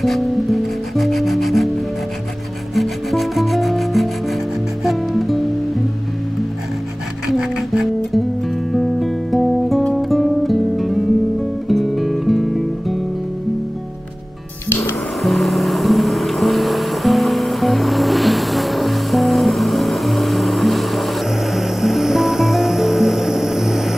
Thank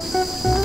Música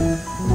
Música